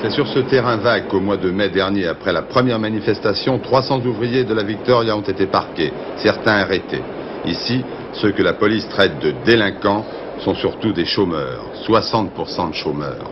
C'est sur ce terrain vague qu'au mois de mai dernier, après la première manifestation, 300 ouvriers de la Victoria ont été parqués, certains arrêtés. Ici, ceux que la police traite de délinquants sont surtout des chômeurs, 60% de chômeurs.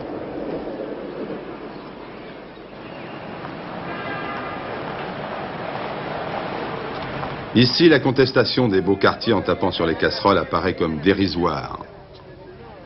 Ici, la contestation des beaux quartiers en tapant sur les casseroles apparaît comme dérisoire.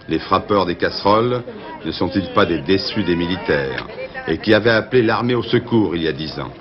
Les frappeurs des casseroles ne sont-ils pas des déçus des militaires et qui avaient appelé l'armée au secours il y a dix ans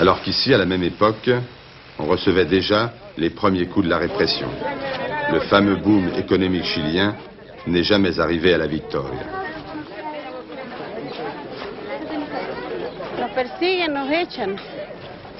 Alors qu'ici, à la même époque, on recevait déjà les premiers coups de la répression. Le fameux boom économique chilien n'est jamais arrivé à la Victoria.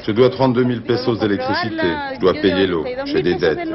Je dois 32 000 pesos d'électricité. Je dois payer l'eau. J'ai des dettes.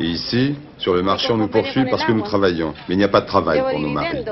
Et ici, sur le marché, on nous poursuit parce que nous travaillons. Mais il n'y a pas de travail pour nos maris.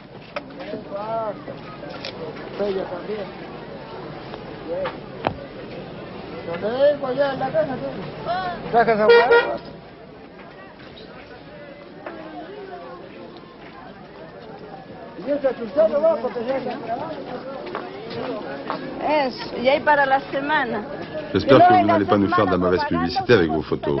J'espère que vous n'allez pas nous faire de la mauvaise publicité avec vos photos.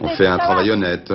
On fait un travail honnête.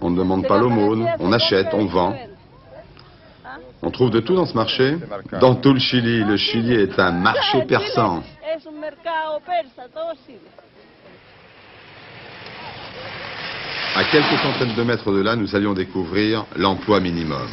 On ne demande pas l'aumône, on achète, on vend. On trouve de tout dans ce marché. Dans tout le Chili, le Chili est un marché persan. À quelques centaines de mètres de là, nous allions découvrir l'emploi minimum.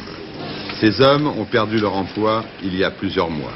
Ces hommes ont perdu leur emploi il y a plusieurs mois.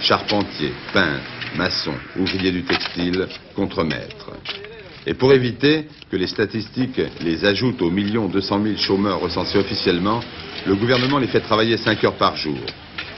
Charpentiers, peintres, maçons, ouvriers du textile, contremaîtres. Et pour éviter que les statistiques les ajoutent aux millions 200 000 chômeurs recensés officiellement, le gouvernement les fait travailler 5 heures par jour.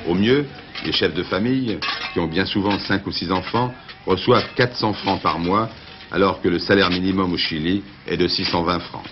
Au mieux, les chefs de famille, qui ont bien souvent 5 ou 6 enfants, reçoivent 400 francs par mois, alors que le salaire minimum au Chili est de 620 francs.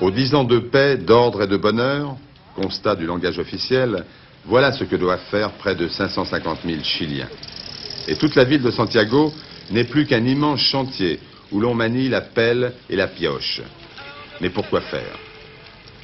Aux 10 ans de paix, d'ordre et de bonheur, constat du langage officiel, voilà ce que doivent faire près de 550 000 Chiliens. Et toute la ville de Santiago n'est plus qu'un immense chantier où l'on manie la pelle et la pioche. Mais pourquoi faire?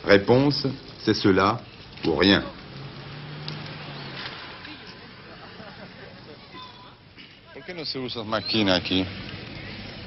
Réponse, c'est cela ou rien.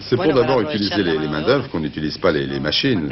C'est pour d'abord utiliser les, mains-d'œuvre qu'on n'utilise pas les, les, machines.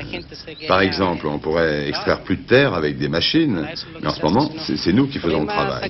Par exemple, on pourrait extraire plus de terre avec des machines, mais en ce moment, c'est nous qui faisons le travail.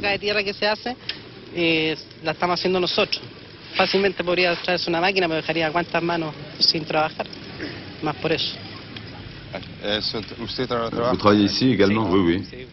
y la estamos haciendo nosotros. Fácilmente podría traerse una máquina, pero dejaría cuántas manos sin trabajar. Más por eso. ¿Usted trabaja? Vous travaillez ici également? Oui, oui.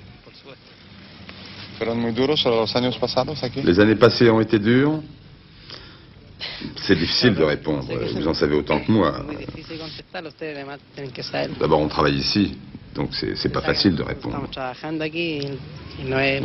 Les années passées ont été dures C'est difficile de répondre. Vous en savez autant que moi. D'abord, on travaille ici, donc c'est pas facile de répondre. Vous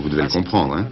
devez le comprendre, hein.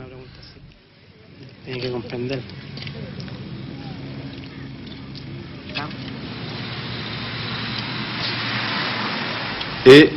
Et,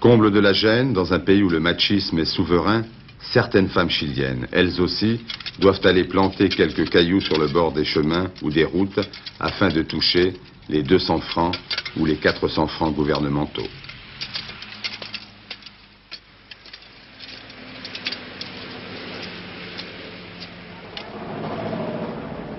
comble de la gêne, dans un pays où le machisme est souverain, certaines femmes chiliennes, elles aussi, doivent aller planter quelques cailloux sur le bord des chemins ou des routes afin de toucher les 200 francs ou les 400 francs gouvernementaux.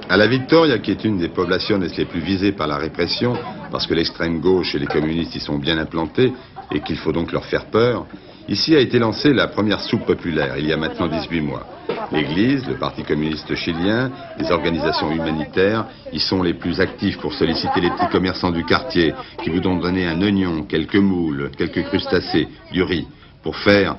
À la Victoria, qui est une des populations les plus visées par la répression, parce que l'extrême gauche et les communistes y sont bien implantés et qu'il faut donc leur faire peur, ici a été lancée la première soupe populaire, il y a maintenant 18 mois. L'Église, le Parti communiste chilien, les organisations humanitaires y sont les plus actifs pour solliciter les petits commerçants du quartier qui vous ont donné un oignon, quelques moules, quelques crustacés, du riz, pour faire,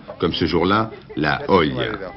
comme ce jour-là, la olla.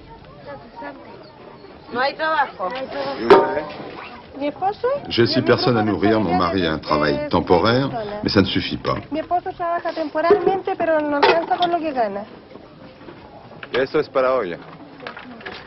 Je suis personne à nourrir, mon mari a un travail temporaire, mais ça ne suffit pas.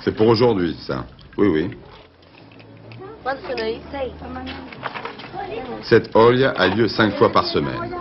C'est pour aujourd'hui, ça. Oui, oui. Cette olla a lieu cinq fois par semaine.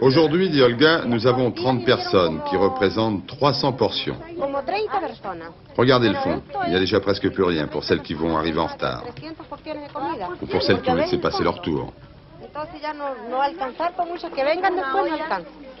Aujourd'hui, dit Olga, nous avons 30 personnes qui représentent 300 portions. Como 30 personas. Regardez le fond, il n'y a déjà presque plus rien pour celles qui vont arriver en retard, 300 porciones de comida. ou pour celles qui ont laissé passer leur tour.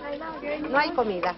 Entonces ya no, no va a alcanzar por muchos que vengan después, no alcanza. No hay comida.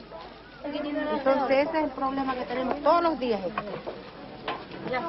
Entonces ese es el problema que tenemos todos los días. Ya,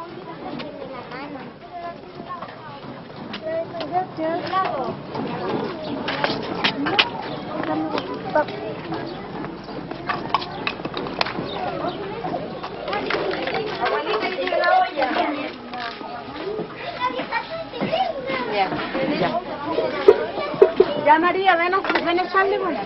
María, ven, ven a echarle, bueno.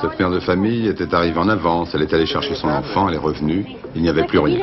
Cette mère de famille était arrivée en avance, elle est allée chercher son enfant, elle est revenue, il n'y avait plus rien.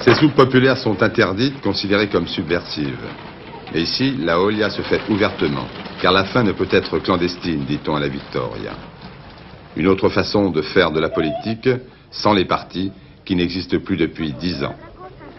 Ces soupes populaires sont interdites, considérées comme subversives. Et ici, la Olia se fait ouvertement, car la faim ne peut être clandestine, dit-on à la Victoria. Une autre façon de faire de la politique, sans les partis, qui n'existent plus depuis dix ans.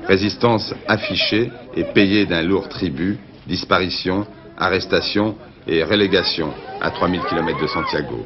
Résistance affichée et payée d'un lourd tribut, disparition, arrestation et relégation à 3000 km de Santiago.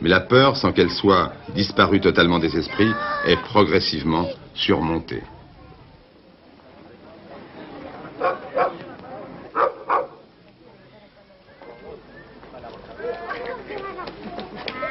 Mais la peur, sans qu'elle soit disparue totalement des esprits, est progressivement surmontée.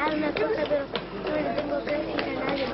Ah, una cosa, pero no le tengo que decir a nadie.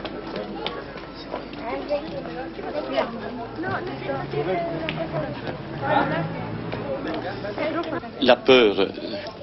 La peur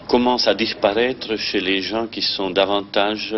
commence à disparaître chez les gens qui sont davantage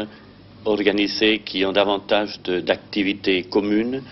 organisés, qui ont davantage d'activités communes,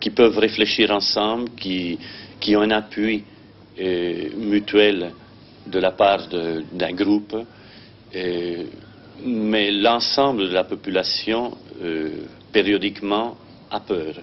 qui peuvent réfléchir ensemble, qui, qui ont un appui euh, mutuel de la part d'un groupe. Euh, mais l'ensemble de la population, euh, périodiquement, a peur.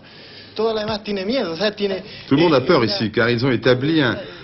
Tout le monde a eh, peur ici, car ils ont établi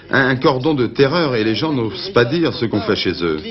un, cordon de terreur et les gens n'osent pas dire ce qu'on fait chez eux.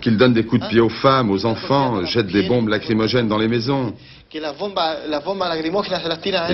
Qu'ils donnent des coups de pied aux femmes, aux enfants, jettent des bombes lacrymogènes dans les maisons. Et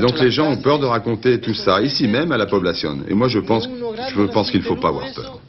donc les gens ont peur de raconter tout ça, ici même à la population. Et moi je pense, je pense qu'il ne faut pas avoir peur.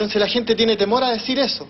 Entonces la gente tiene temor a decir eso.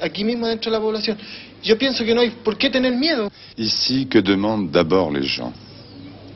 Aquí mismo dentro de la población. Yo pienso que no hay por qué tener miedo. Ici, que demandent d'abord les gens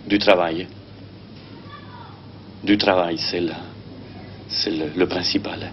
Du travail. Du travail, c'est le, c'est le, le principal.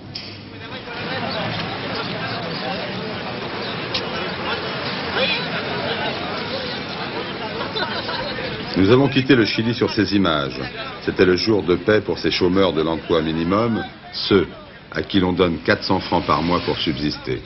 Nous avons quitté le Chili sur ces images. C'était le jour de paix pour ces chômeurs de l'emploi minimum, ceux à qui l'on donne 400 francs par mois pour subsister.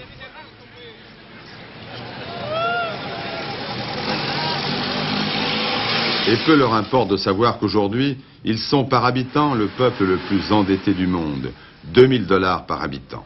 Et peu leur importe de savoir qu'aujourd'hui, ils sont par habitant le peuple le plus endetté du monde. 2000 dollars par habitant.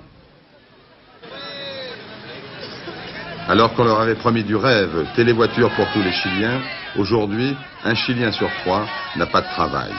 Alors qu'on leur avait promis du rêve, télévoiture pour tous les Chiliens, aujourd'hui, un Chilien sur trois n'a pas de travail.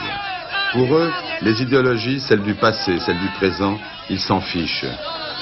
Pour eux, les idéologies, celles du passé, celles du présent, ils s'en fichent,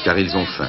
car ils ont faim.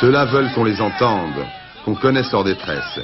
Ceux-là veulent qu'on les entende, qu'on connaisse leur détresse.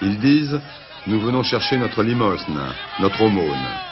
Ils disent, nous venons chercher notre limosne, notre aumône.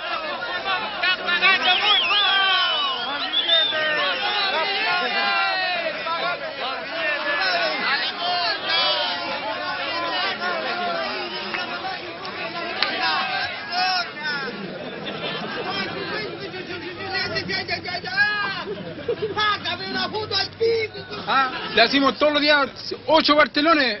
Le hacemos todos los días ocho bartelones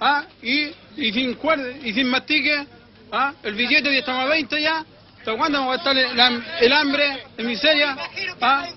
¿ah? y, sin cuerda y sin mastique. ¿ah? El billete ya estamos a 20 ya. ¿Hasta cuándo vamos a estar el, ham- el hambre, la miseria? ¿ah?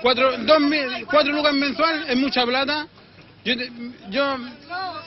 Cuatro, dos, mil- cuatro lucas mensual es mucha plata. Yo, yo,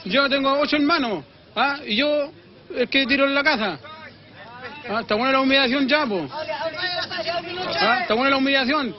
yo tengo ocho hermanos ¿ah? y yo el que tiro en la casa. ¿Ah? ¿Está buena la humillación ya, po? ¿Ah? ¿Está buena la humillación?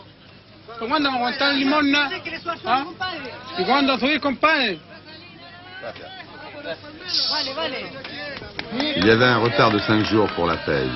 Il y avait un retard de cinq jours pour la paye.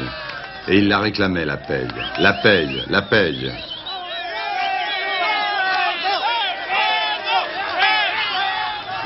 Et il la réclamait, la paye. La paye, la paye.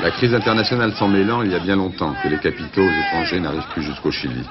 La crise internationale s'en mêlant, il y a bien longtemps que les capitaux étrangers n'arrivent plus jusqu'au Chili.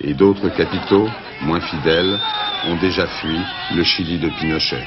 Et d'autres capitaux, moins fidèles, ont déjà fui le Chili de Pinochet.